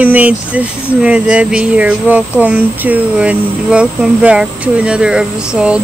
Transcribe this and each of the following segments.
Hey mates, this is Mayor Debbie here. Welcome to and welcome back to another episode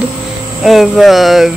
of uh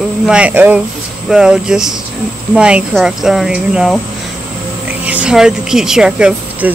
of my of well just Minecraft. I don't even know. It's hard to keep track of the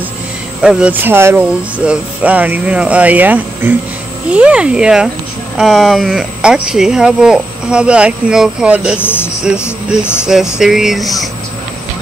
of the titles of I don't even know. Uh yeah, yeah, yeah. Um, actually, how about how about I can go call this this this uh, series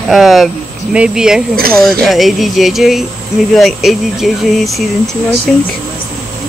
uh maybe I can call it uh, ADJJ. Maybe like ADJJ season two, I think.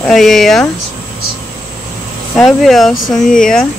Uh, yeah, yeah. That'd be awesome. Yeah,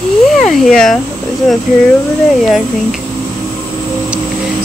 yeah, yeah. Is that a period over there? Yeah, I think.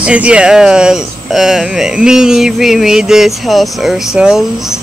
And yeah, uh, uh, me and Evie made this house ourselves.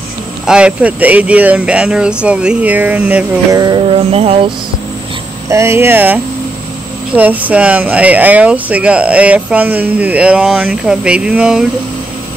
I put the AD banners over here and everywhere around the house. Uh, yeah. Plus, um, I, I also got, I found a new add-on called Baby Mode.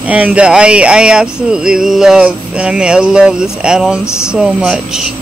And uh, I, I absolutely love, and I mean I love this add-on so much.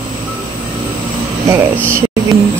Okay, chicken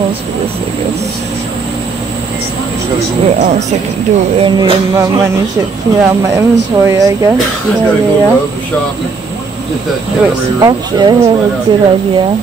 else for this, I guess. Wait on a second, do it. I need my money should clear out my inventory, I guess. Yeah, yeah, yeah. Wait, actually, I have a good idea.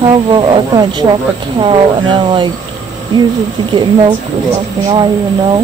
How about I can chop a cow and then like use it to get milk or something. I don't even know.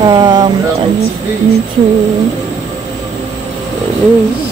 Um, I just need to. It is.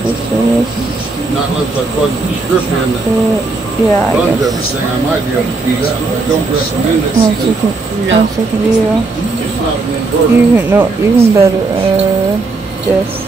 This. Not unless I plug the strip in that Uh, yeah, I runs guess. everything, I might be able to do that, but I don't recommend it. One because second. One second video. It's not an inverter. Even no, even better. Uh, just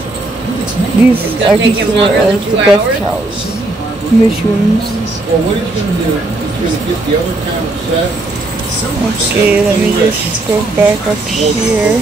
these I take him consider as the best hours? cows. Mushrooms. Well, what he's gonna do, Okay, let me just go back up here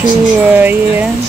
to uh, yeah.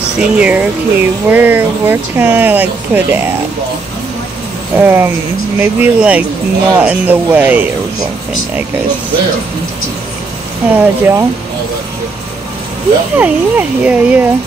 See here, okay, where where can I like put at? Um, maybe like not in the way or something, I guess. Uh, John? Yeah, yeah, yeah, yeah.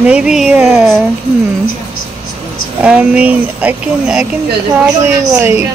Maybe, uh, hmm. I mean, I can, I can probably like,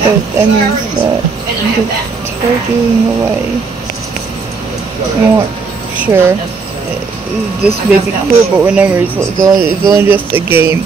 I that, means that they're doing away. Not sure. This may be cool, but remember, it's, it's, only, just a game.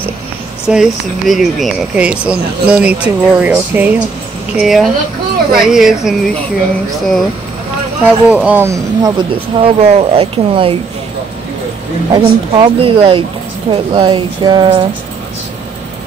So it's just a video game, okay? So no need to worry, okay? Okay, right here's here. the mushroom, so how about, um, how about this? How about I can, like, I can probably, like, put, like, uh,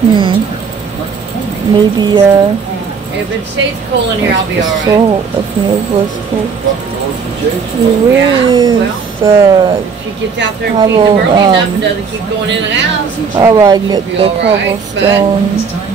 hmm, maybe, uh, If it stays cool in here, I'll be alright. so, I think it was cool. Fucking Lord and Jason. Where is, uh, She gets out there and feeds them about, early enough um, and doesn't keep going in and out. how about I get the all right, but- cobblestone?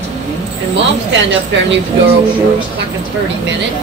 And mom stand up there and leave the door open for a fucking 30 minutes.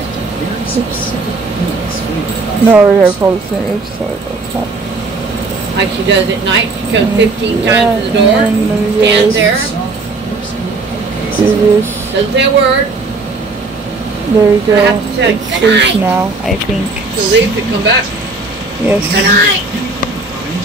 No, we got cobblestone, oops, sorry about that. Like she does at night. She comes 15 times to the door, And stands there, doesn't say a word. there we go. I have to say, It's safe now, I think. She'll leave to come back. Yes. Good night.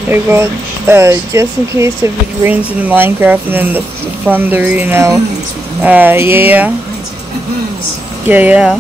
There you go. Uh, just in case if it rains in Minecraft and then the, the thunder, you know. Uh, yeah. Yeah, yeah.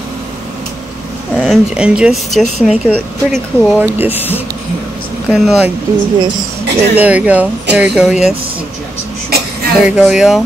And and just just to make it look pretty cool, I just gonna like do this. Yeah, there we go. There we go. Yes. There we go, y'all.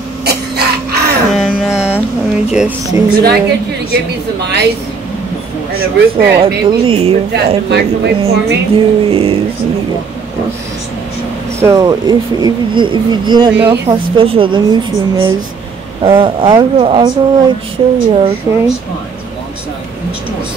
And uh, let me just see Could I get you to get me some ice and a root So beer I believe can put that I believe what microwave I for need to me? do is let me get this. So if if you if you didn't know how special the mushroom is, uh, I'll go I'll go like show you, okay? So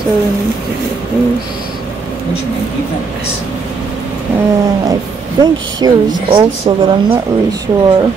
let me get this. And I think shears also, but I'm not really sure.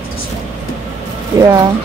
Yeah.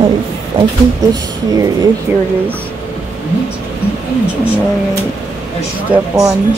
I I think this shear yeah, here it is. And then step one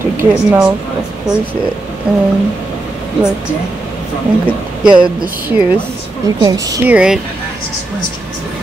to get milk, of course it and look you could yeah the shears you can shear it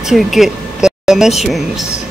to get the mushrooms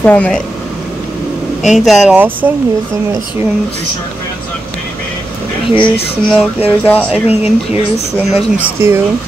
from it. Ain't that awesome? Here's the mushrooms. Here's the milk that we got. I think in here's the mushroom stew.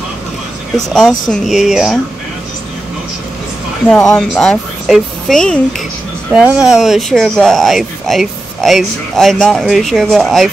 It's awesome, yeah, yeah. No, I'm, I, I think, I'm not really sure but I, I, I, I'm not really sure but I,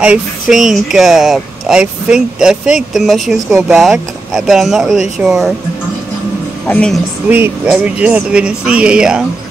I think, uh, I think, I think the mushrooms go back, but I'm not really sure. I mean, we, we just have to wait and see, yeah, yeah.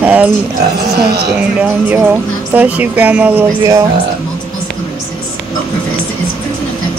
Um, sun's going down, yo. Bless you, Grandma, love y'all.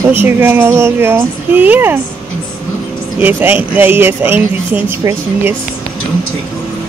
Bless you, Grandma, love y'all. Yeah. Yes, I, uh, yes, I am the change person, yes.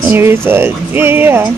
Anyways, uh, yeah, yeah.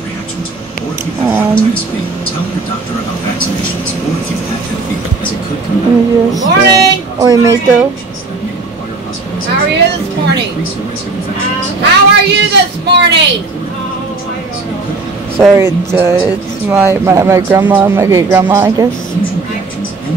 Um, Morning! Oi, Mato. How are you this morning? How are you this morning? Sorry, it's, uh, it's my, my, my grandma, my great grandma, I guess.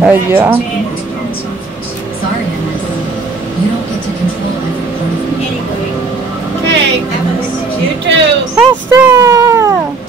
Uh, yeah. Sorry. You don't get to control every part of me. Okay. You too. Pasta!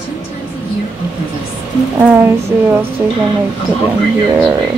Two times a year, Oprah's. Uh, let's see what else we can like put in here.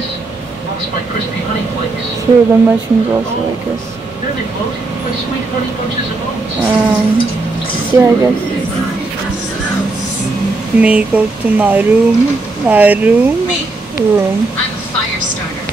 Tossed by crispy honey flakes. Through the mushrooms also, I guess. Then they float like sweet honey bunches of oats. Um, yeah, I guess. Me go to my room, my room, Me, room. I'm a fire starter,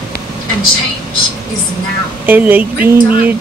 and change is now. I like being weird.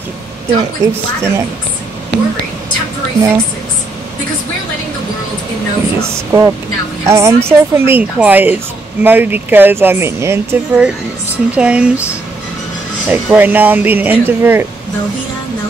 Done Don't with oops, bladder in it. worry, temporary No. fixes, because we're letting the world in no Just go up. Now I'm I'm sorry for being quiet. It's maybe because I'm an introvert sometimes. Like right now, I'm being an introvert.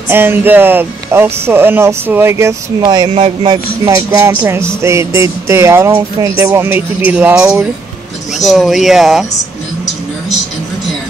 And uh, also and also I guess my my my, my grandparents they, they they I don't think they want me to be loud. So yeah.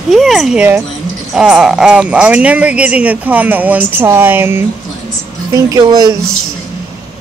Yeah yeah. Uh, um I remember getting a comment one time. I think it was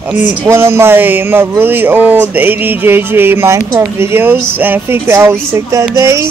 um, one of my my really old ADJJ Minecraft videos and I think I was sick that day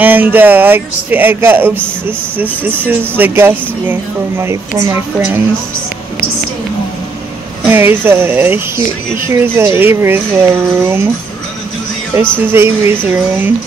and uh, I, I got oops, this, this this is the guest room for my for my friends. Anyways, uh, here, here's uh, Avery's uh, room. This is Avery's room.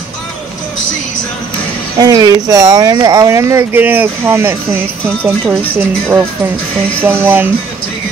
Anyways, uh, I remember I remember getting a comment from from some person or from from someone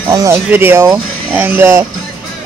on that video, and uh,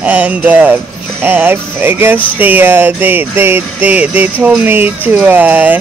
and uh, and I, I guess they uh, they they they they told me to uh,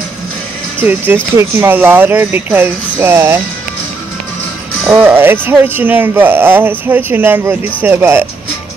to to speak more louder because uh, or it's hard to remember uh, it's hard to remember what they said but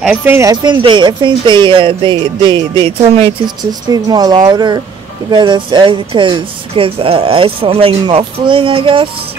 I think I think they I think they uh, they they they told me to to speak more louder because because because uh, I sound like muffling I guess.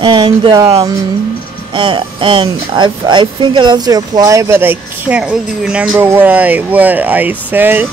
And um and and I I think I left a reply, but I can't really remember what I what I said.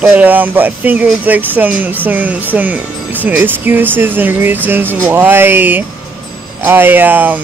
But um, but I think it was like some some some some excuses and reasons why I um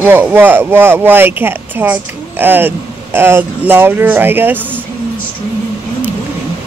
what what what why I can't talk uh uh louder I guess.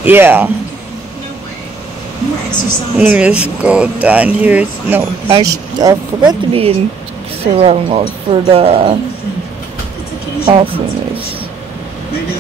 Yeah. Let me just go down here. No, I, I forgot to be in survival mode for the awesomeness.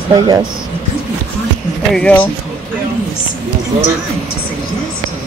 I guess. There you go.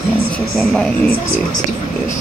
I think I might need to eat this.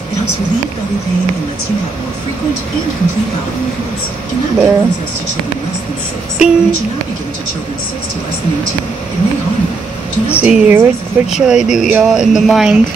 It helps relieve belly pain and lets you have more frequent and complete bowel movements. Do not There. give this to children less than six. Bing. And should not be given to children six to less than 18. It may harm you. See here, what, what should I do, y'all, in the mind?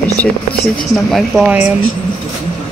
I should, should turn up my volume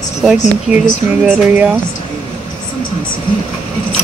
so I can hear this more better, yeah. Sometimes.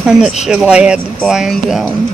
Not sure why I have the volume down.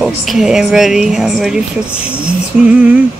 Okay, I'm ready. I'm ready for. Mm,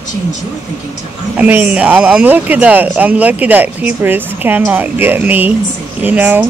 I mean, I'm, I'm lucky that I'm lucky that creepers cannot get me, you know,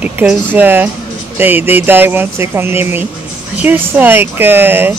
because uh, they they die once they come near me. Just like uh,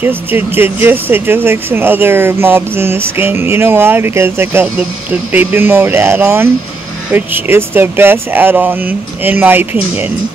just ju- ju- just just like some other mobs in this game. You know why? Because I got the the baby mode add-on, which is the best add-on in my opinion.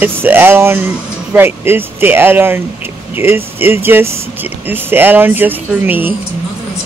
It's the add-on right. It's the add-on. It's, it's just it's the add-on just for me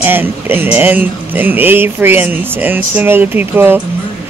and and and, and Avery and, and some other people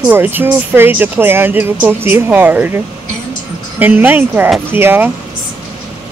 who are too afraid to play on difficulty hard in Minecraft, yeah.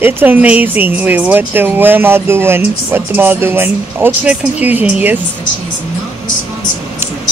It's amazing. Wait, what the what am I doing? What am I doing? Ultimate confusion, yes.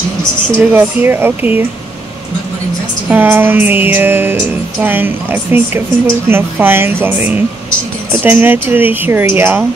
Should we go up here? Okay. But what investigators Um, let asked me uh, to find. I think I think we're gonna find something, but I'm not really sure. Yeah.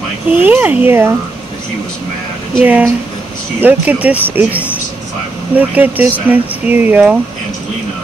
Michael Yeah, yeah. he was mad Yeah. James, that he Look at this. Oops. James at five in the Look at this Saturday. next view, y'all.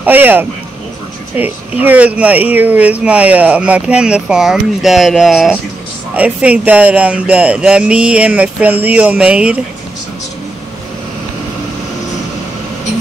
Oh, yeah. went over to Here James' here is my here is my uh my panda farm that uh He looks fine. I think that um that that me and my friend Leo made. Making sense to me.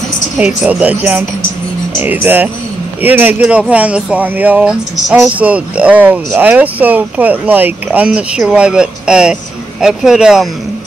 Investigators filled that jump. Uh explain here's my good old panda farm, y'all. Also oh I also put like I'm not sure why but uh I put um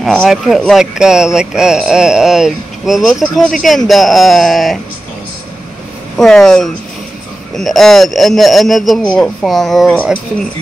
uh, I put like uh like uh uh, uh what what's it called again the uh well uh an- another war farm or I think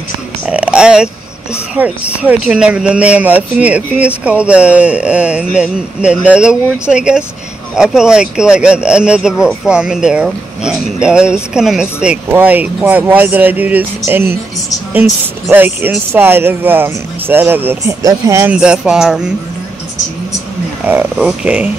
I it's hard, it's hard to remember the name. I think I think it's called uh, uh n- n- Nether Warts, I guess. I put like like a, another word farm in there, and uh, it was kind of a mistake. Why why why did I do this in Angelina is charged in like inside of um inside of the the panda farm? of James O'Mara. Uh, okay.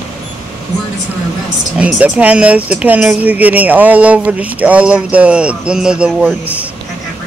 Word of her arrest And the pandas the pandas are getting all over the all over the the Nether Warts.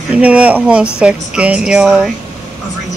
You know what? Hold on a second, y'all.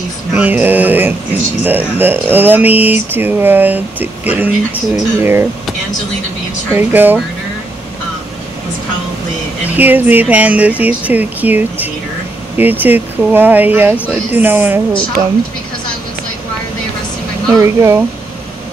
Me, uh, the, the, let me to uh to get into here. Angelina being charged There you go. um, was probably any Excuse me, pandas. He's too cute. You're too kawaii. Yes, I do not want to hurt them. because I was like, why are they arresting my mom? There we go.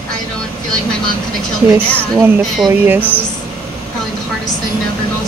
I don't feel like my mom could have killed Yes, my dad. wonderful, yes. That was probably the hardest thing to ever go through. Though detectives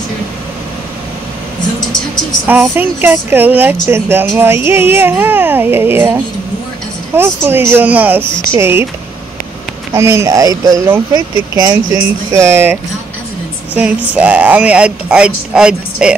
I think I collected them. Like, yeah, yeah, yeah, yeah. Hopefully they'll not escape. I mean, I don't think they can since, uh, since, uh, I mean, I, I, I,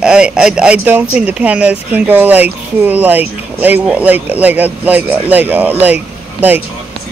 I, I, I don't think the pandas can go, like, through, like, like, like, like, a, like, a, like, a, like, like,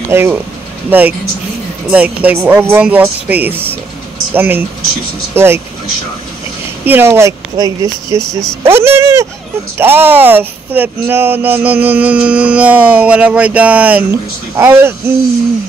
like, like, Angelina like, like, a one block space. I mean, like, I you know, like, like, just, just, just, oh, no, no, no, oh, flip, no, no, no, no, no, no, no, what have I done? I was, mm,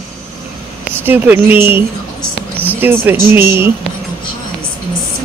stupid me, stupid me,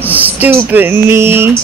stupid me,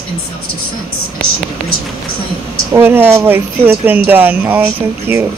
what have I flipping done? Oh, it's so cute.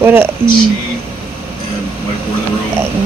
What a, mm.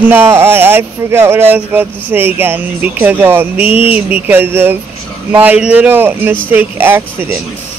No, I, I forgot what I was about to say again because of me, because of my little mistake accidents.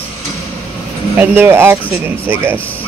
My little accidents, I guess.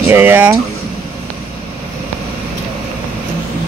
Yeah, yeah.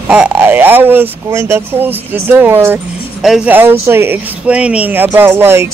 I, I, I was going to close the door as I was like explaining about like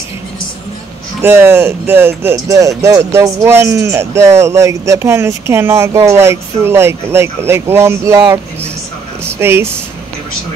the the the the the, the one the like the panels cannot go like through like like like one block space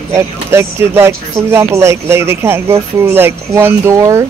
like like to like for example like like they can't go through like one door?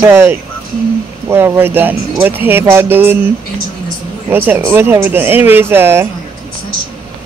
But what have I done. What have I done? What have, what have I done? Anyways uh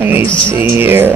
let me see here.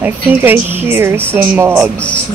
I think I hear some mobs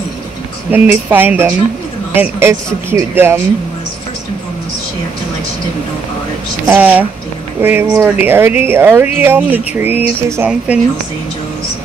let me find them and execute them. First and foremost, she acted like she didn't know about it. She was Uh, shocked, you know, Wait, were they already already on the trees or something?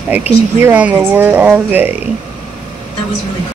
I can hear them, but where are they? That was really